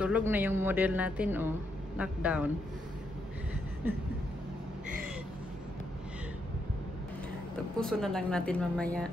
Tulog na yung model natin, oh. Knockdown. Tapuso na lang natin mamaya.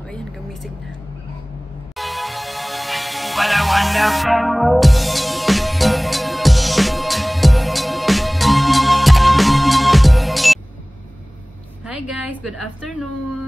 Oh, ayan, gumising na. What a wonderful. Hi guys, good afternoon.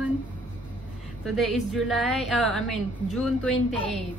Today is July, uh, I mean June 28.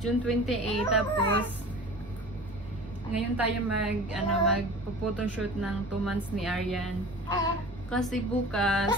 June 28 tapos ngayon tayo mag ano mag photoshoot ng 2 months ni Aryan. Kasi bukas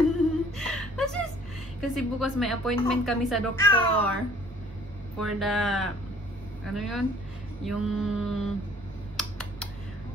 kasi, kasi bukas may appointment kami sa doktor for the ano yun yung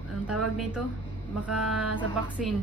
ang tawag nito baka sa vaccine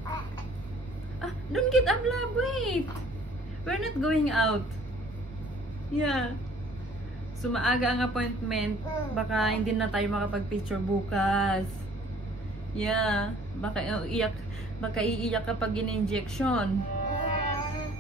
ah don't get lab wait. We're not going out. Yeah. So maaga ang appointment. Baka hindi na tayo makapag-picture bukas. Yeah. Baka iiyak baka iiyak kapag in-injection.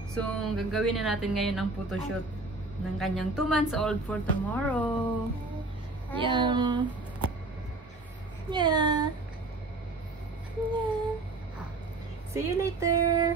So gagawin na natin ngayon ang photoshoot ng kanyang 2 months old for tomorrow. Yeah. Yeah. Yeah see you later.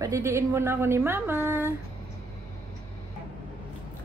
Padidiin muna ako ni mama.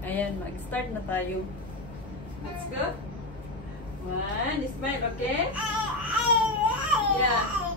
Ayan mag-start na tayo. Let's go. One smile okay? Yeah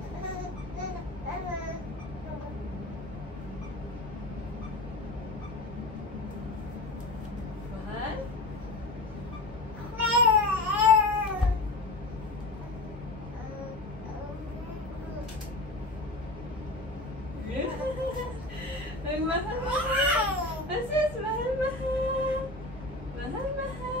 the hell?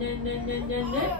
dun, dun, dun, dun.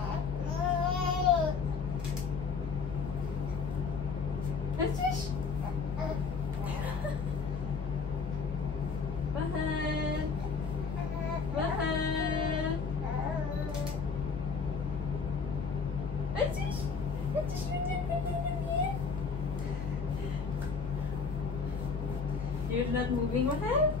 not moving with it?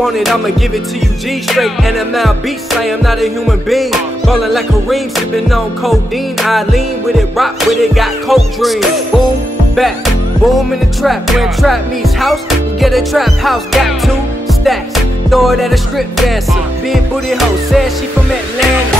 Want it, I'ma give it to you G straight. NML beats, I am not a human being. Ballin' like Kareem, sippin' on codeine. I lean with it, rock with it, got coke dreams. Boom, back, boom in the trap. When trap meets house, you get a trap house. Got two stacks, throw it at a strip dancer. Big booty hoe, said she from Atlanta.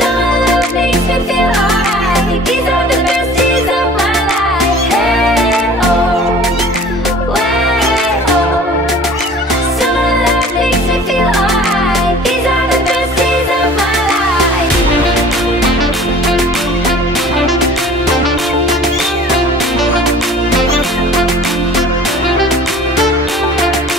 Love oh, makes me feel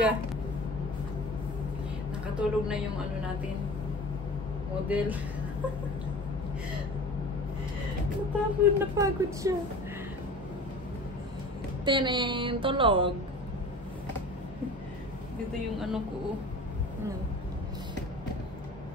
siya. Nakatulog na yung ano natin. Model. Napagod, napagod siya. Tinin, tulog. Dito yung ano ko. Hmm.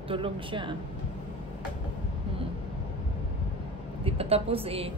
Tulog siya. Hmm. Hindi pa tapos eh.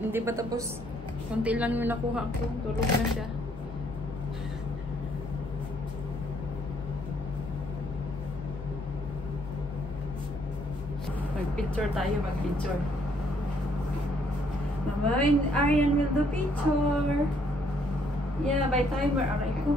Hindi pa tapos. Kunti lang yung nakuha ko. Tulog na siya. Mag-picture tayo, mag-picture. Mama, Arian will do picture. Yeah, by timer. Aray ko.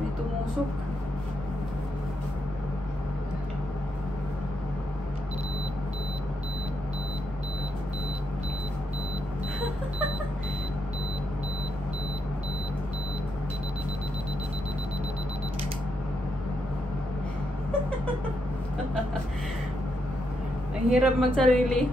May tumusok. Hirap magsarili.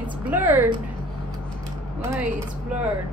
It's blurred. Why? It's blurred.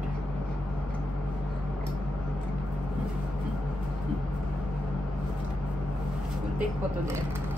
Take photo there.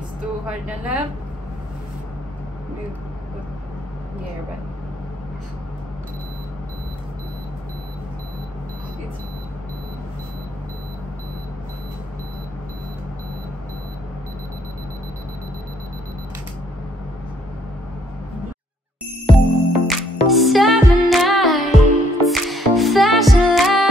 It's too hard na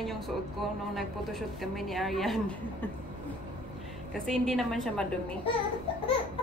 rin yung suot ko nung nag-photoshoot kami ni Arian. Kasi hindi naman siya madumi.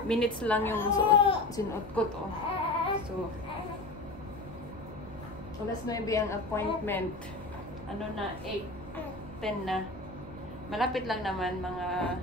Minutes lang yung suot, sinuot ko to. So, alas 9 ang appointment. Ano na, 8, 10 na. Malapit lang naman, mga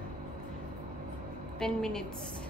10 minutes.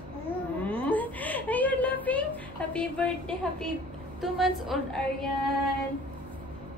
Are you laughing? Happy birthday, happy 2 months old Aryan.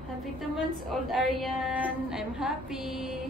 Happy 2 months old Aryan. I'm happy.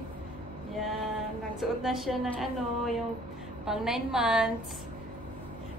Yan. Nagsuot na siya ng ano, yung pang 9 months.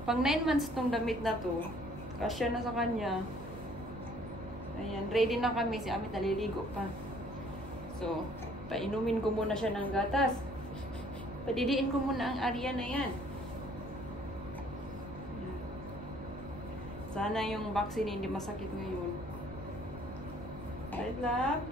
Pang 9 months tong damit na to. Kasya na sa kanya. Ayan. Ready na kami. Si Amit naliligo pa. So, painumin ko muna siya ng gatas. Padidiin ko muna ang area na yan. Sana yung vaccine hindi masakit ngayon. Right, love?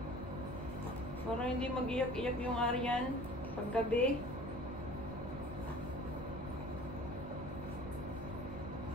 Para hindi mag-iyak-iyak yung Aryan paggabi.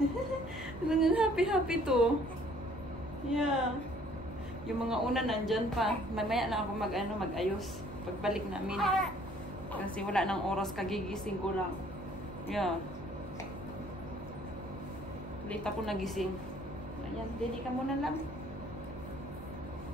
ano nga happy-happy to? Yeah. Yung mga una nandyan pa. Mamaya na ako mag, ano, mag-ayos. Pagbalik namin. Kasi wala nang oras kagigising ko lang. Yeah. Late ako nagising. Ayan, didi ka muna lang.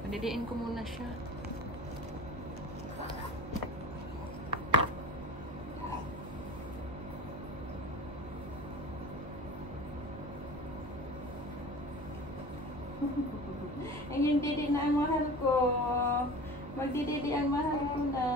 Padidiin ko muna siya. Ayun, didi na ang mahal ko. Magdididi ang mahal ko na.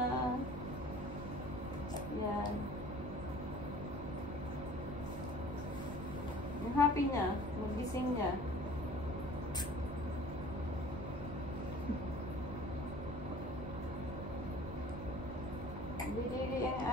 Yan. Yung happy niya, magising niya.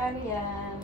Arian.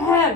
Ahem.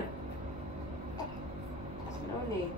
Slowly.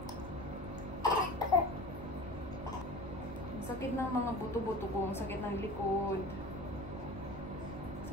Ang sakit ng mga buto-buto ko. Ang sakit ng likod.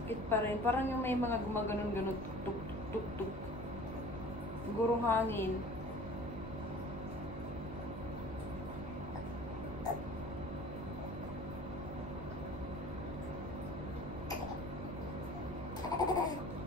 Sakit pa rin. Parang yung may mga gumaganon-ganon. Tuk, tuk, tuk, tuk. Siguro hangin.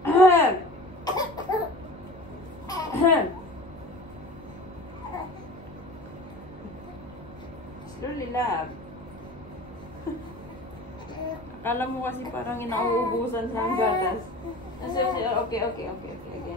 Ahem. Ahem. Slowly, love. Akala mo kasi parang inauubusan sa gatas. Nasa, okay, okay, okay, okay, again.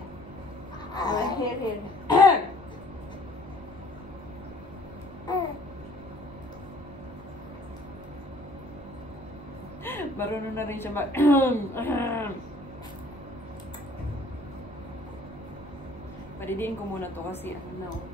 Uh, here, here. Marunong na rin siya mag... Padidiin ko muna to kasi ano na, oh,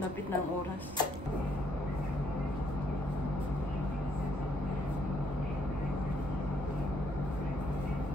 napit ng oras.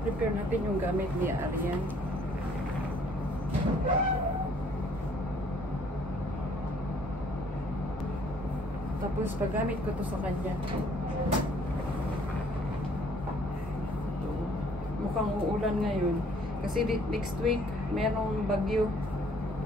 Prepare natin yung gamit ni Arian. Tapos paggamit ko to sa kanya. Ito. Mukhang uulan ngayon. Kasi next week, merong bagyo.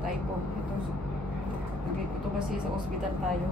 Typo. Ito. Okay, ito kasi sa ospital tayo.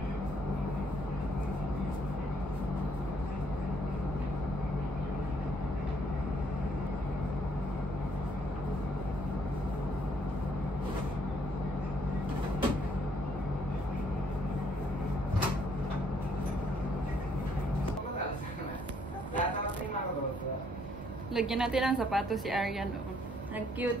Lagyan natin ang sapatos si Arian. Oh. Ang cute.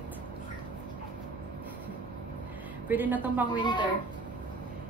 Pwede na itong pang winter.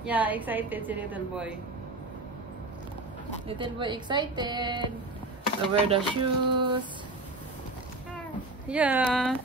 Yeah, excited si little boy. Little boy excited. To wear the shoes. Yeah.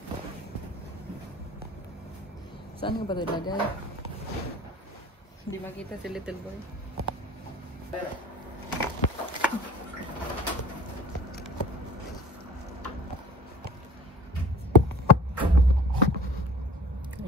Saan nga ba ito ilagay? Hindi makita si little boy.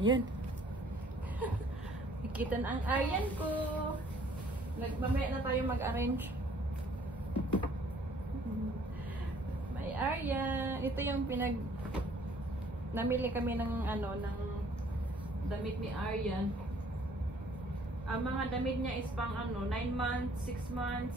Ayun. Ikita na ang Aryan ko. Nagmamaya na tayo mag-arrange. May Aryan. Ito yung pinag... Namili kami ng ano, ng damit ni Aryan. Ang mga damit niya is pang ano, 9 months, 6 months,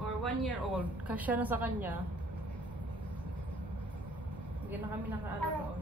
or 1 year old. Kasya na sa kanya. Hindi na kami nakaano doon.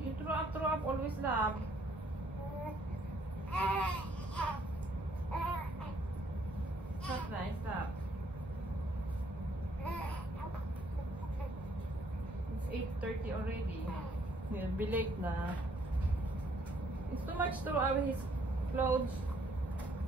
You throw up, throw up, always love. Stop na, stop. It's 8.30 already. Yeah, be late na. It's too much throw away his clothes.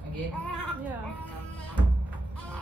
Again? Yeah.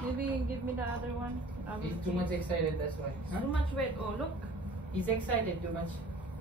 Maybe give me the other one. I will He's too much excited, that's why. Too much wet. Oh, look. He's excited too much.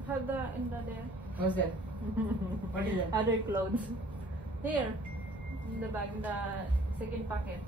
Have the in the there. How's that? What is that? Other clothes. Here. In the bag, in the second pocket.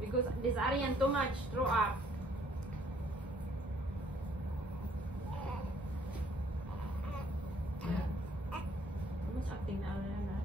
Because this Aryan too much. Throw up. Too much acting Aryan na.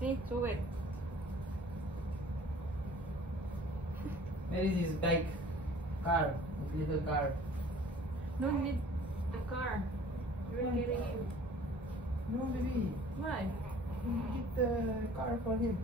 See? Too wet. Where is his bike? Car. His little car. No need the car. You're carrying him. No, baby. Why? you Get the car for him.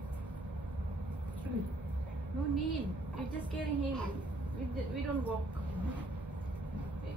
No need. You're just carrying him. We, we don't walk.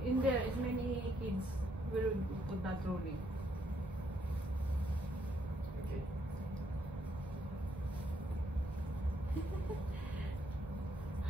In there is many kids. Will put that trolley. Okay.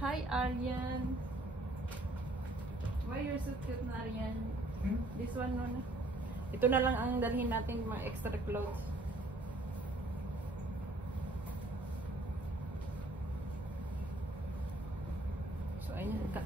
Hi, Aryan. Why you're so cute Aryan? Hmm? This one, no? Ito na lang ang dalhin natin mga extra clothes. So, ayun. Ka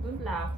Don't laugh.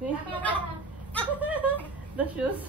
See? The shoes.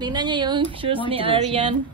Tingnan niyo yung shoes ni Arian.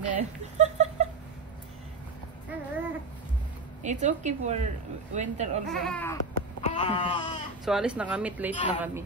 There. It's okay for winter also. so, alis na kami. Late na kami.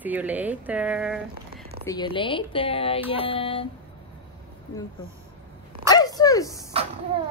See you later. See you later. Yan. Ano to? Ay, sus!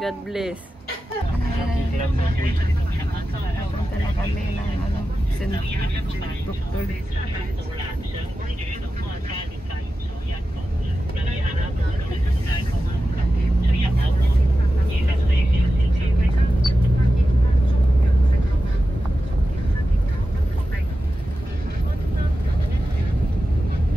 God bless. Punta na kami ng ano, book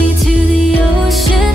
me to the ocean,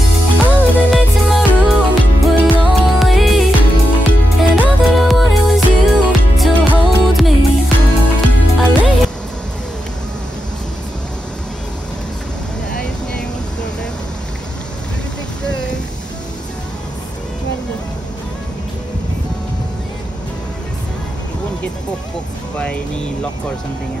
or something. eh?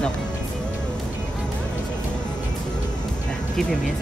No. Ah, give him, yes.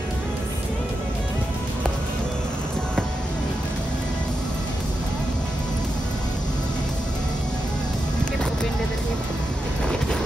Keep open the door.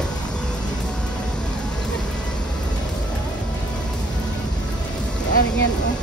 Ano yan, oh.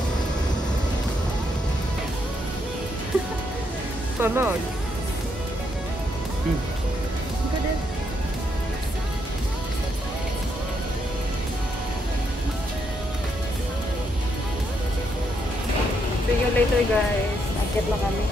Tulog. Hmm. Good. See you later guys. Akit na kami.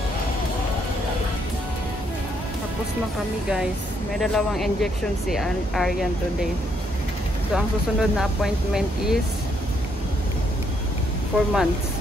Tapos na kami guys. May dalawang injection si Arian today. So ang susunod na appointment is 4 months.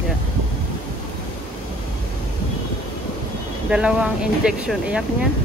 Yeah. Dalawang injection. Iyak niya.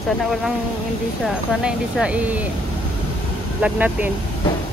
Sana walang hindi siya, sana hindi siya i lagnatin.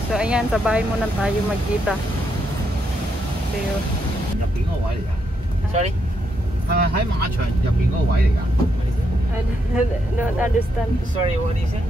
So ayan, sa bahay muna tayo magkita. See you. 㗎， Sorry? 系咪喺马场入边嗰个位嚟㗎？ I don't understand. Sorry, what is it?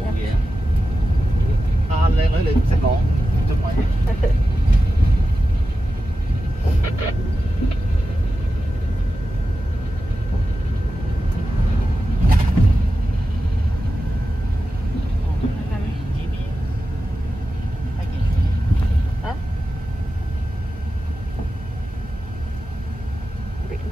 冇嘢啊！啊，靓女你唔识讲中文嘅，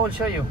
I will show you.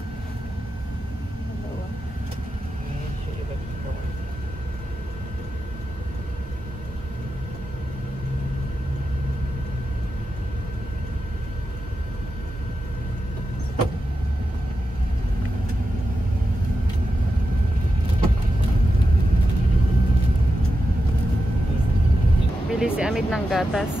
Bili si Amit ng gatas.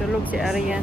Tulog si Arian.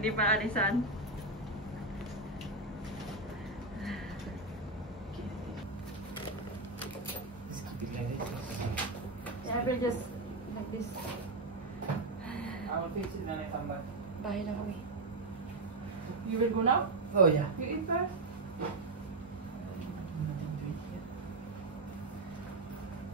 Hindi pa alisan? Just keep it like this. Yeah, I will just like this. I will fix it when I come back. Bahay kami. You will go now? Oh yeah. You eat first?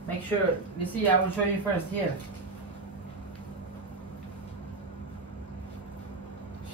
Make sure, you see, I will show you first here.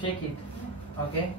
Shake it, okay?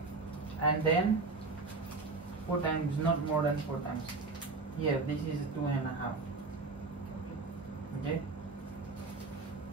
And then, four times, not more than four times. Here, this is two and a half. Okay?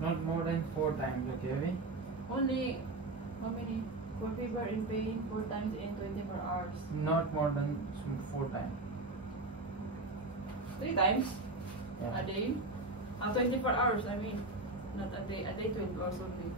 Not more than four times, okay? Only, how many? For people in pain, four times in 24 hours. Not more than four times. Three times Yeah. a day? Uh, 24 hours, I mean. Not a day, a day 20 hours only.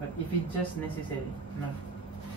But if it's just necessary, not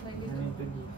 Like no this. need to give.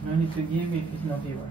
No need to give if it's no fever.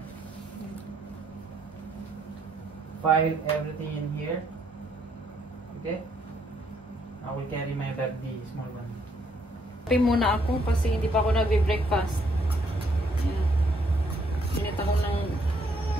File everything in here. Okay? I will carry my bag, the small one. Kape muna ako kasi hindi pa ako nagbe-breakfast. Sinit ako ng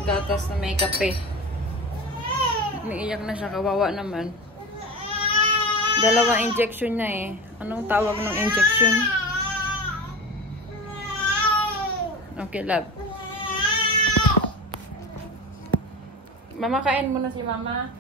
gatas na may kape. Umiiyak na siya, kawawa naman. Dalawa injection niya eh. Anong tawag ng injection? Okay, love. Mama, kain muna si mama.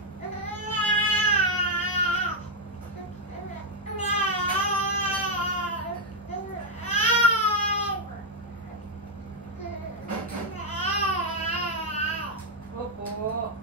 Opo.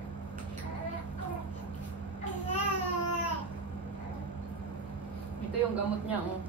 Ito yung gamot niya, oh.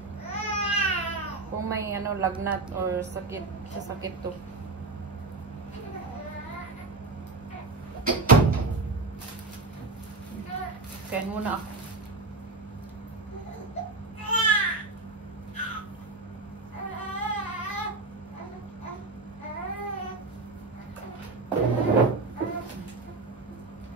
Kung may ano, lagnat or sakit, sa sakit to. Kain muna ako.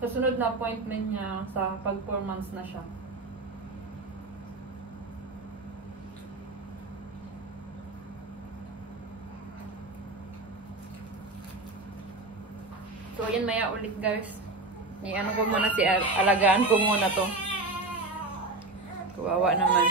Kasunod na appointment niya sa pag 4 months na siya. So, ayan maya ulit guys. I-ano ko muna si Al- alagaan ko muna to. Kawawa naman.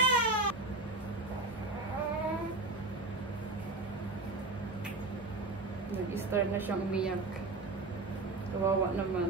Nag-start na siyang umiyak. Kawawa naman.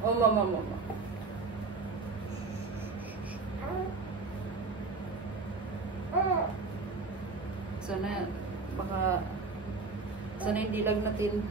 Oh, mama, mama. Sana, baka, sana hindi lang natin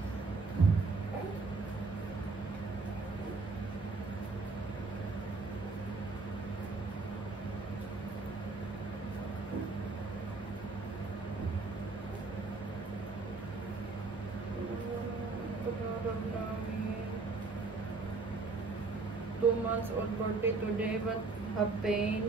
months old birthday today but have pain.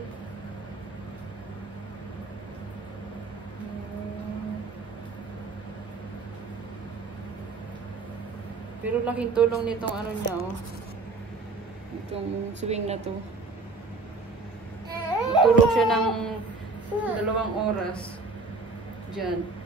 Pero laking tulong nitong ano niya, oh. Itong swing na to. Tutulog siya ng dalawang oras. Diyan.